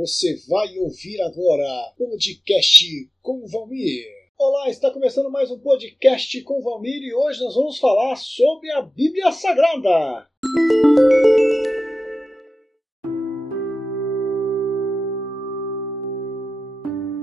Você vai ouvir agora podcast com Valmir. Olá, está começando mais um podcast com Valmir e hoje nós vamos falar sobre a Bíblia Sagrada.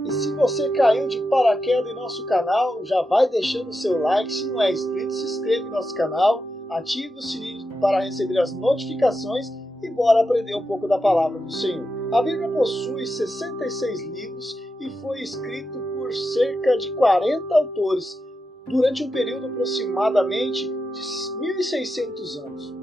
E se você caiu de paraquedas em nosso canal, já vai deixando o seu like. Se não é inscrito, se inscreva no nosso canal, ative o sininho para receber as notificações e bora aprender um pouco da palavra do Senhor. A Bíblia possui 66 livros e foi escrito por cerca de 40 autores durante um período aproximadamente de 1600 anos.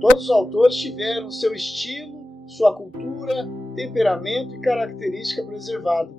Todos os autores tiveram seu estilo, sua cultura, temperamento e característica preservada,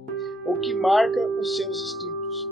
o que marca os seus escritos.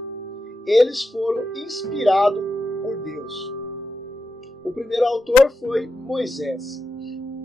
Eles foram inspirados por Deus. O primeiro autor foi Moisés.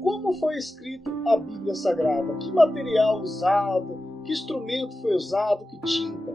Como foi escrito a Bíblia Sagrada? Que material usado? Que instrumento foi usado? Que tinta?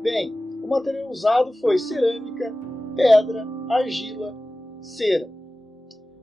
Bem, o material usado foi cerâmica, pedra, argila, cera,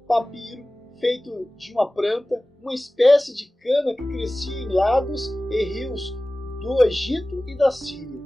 papiro, feito de uma planta, uma espécie de cana que crescia em lagos e rios do Egito e da Síria.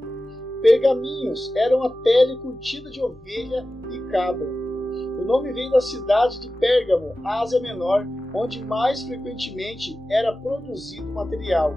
Pergaminhos eram a pele curtida de ovelha e cabra. O nome vem da cidade de Pérgamo, Ásia Menor, onde mais frequentemente era produzido material.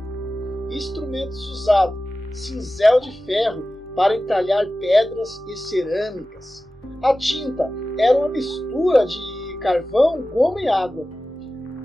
Instrumentos usados: cinzel de ferro para entalhar pedras e cerâmicas. A tinta era uma mistura de carvão, goma e água.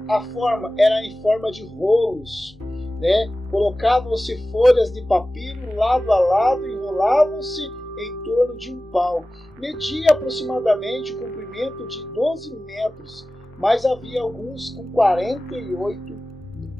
A forma era em forma de rolos, né? Colocavam-se folhas de papiro lado a lado, enrolavam-se em torno de um pau. Media aproximadamente o comprimento de 12 metros mas havia alguns com 48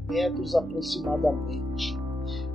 metros aproximadamente.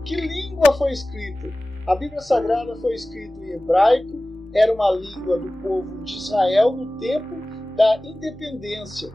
Que língua foi escrita? A Bíblia Sagrada foi escrita em hebraico, era uma língua do povo de Israel no tempo da independência.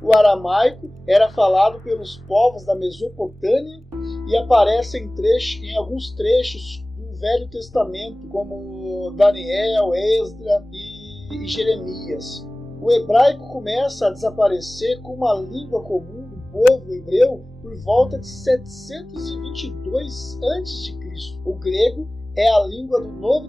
O aramaico era falado pelos povos da Mesopotâmia e aparece em, trecho, em alguns trechos do Velho Testamento, como Daniel, Esdra e Jeremias. O hebraico começa a desaparecer como a língua comum do povo hebreu por volta de 722 a.C. O grego é a língua do Novo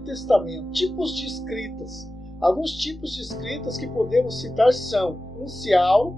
Testamento. Tipos de escritas. Alguns tipos de escritas que podemos citar são uncial,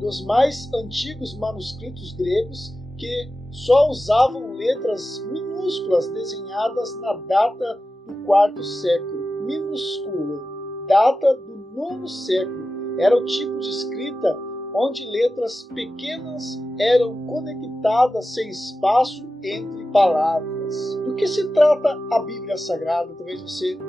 dos mais antigos manuscritos gregos que só usavam letras minúsculas desenhadas na data do quarto século. Minúscula, data do nono século. Era o tipo de escrita onde letras pequenas eram conectadas sem espaço entre palavras. Do que se trata a Bíblia Sagrada? Talvez você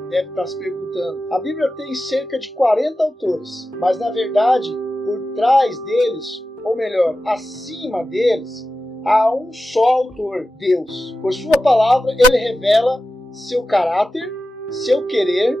deve estar se perguntando. A Bíblia tem cerca de 40 autores, mas na verdade, por trás deles, ou melhor, acima deles, há um só autor, Deus. Por sua palavra, ele revela seu caráter, seu querer,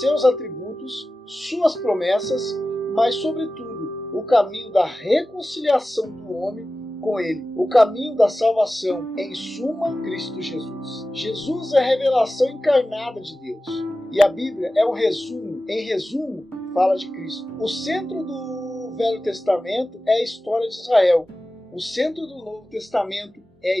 seus atributos, suas promessas, mas, sobretudo, o caminho da reconciliação do homem com Ele, o caminho da salvação, em suma, Cristo Jesus. Jesus é a revelação encarnada de Deus e a Bíblia é um resumo, em resumo, fala de Cristo. O centro do Velho Testamento é a história de Israel. O centro do Novo Testamento é a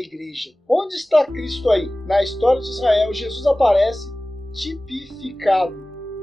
igreja. Onde está Cristo aí? Na história de Israel, Jesus aparece tipificado,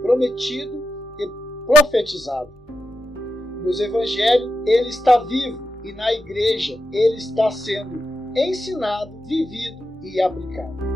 prometido profetizado. Nos evangelhos, ele está vivo e na igreja ele está sendo ensinado, vivido e aplicado.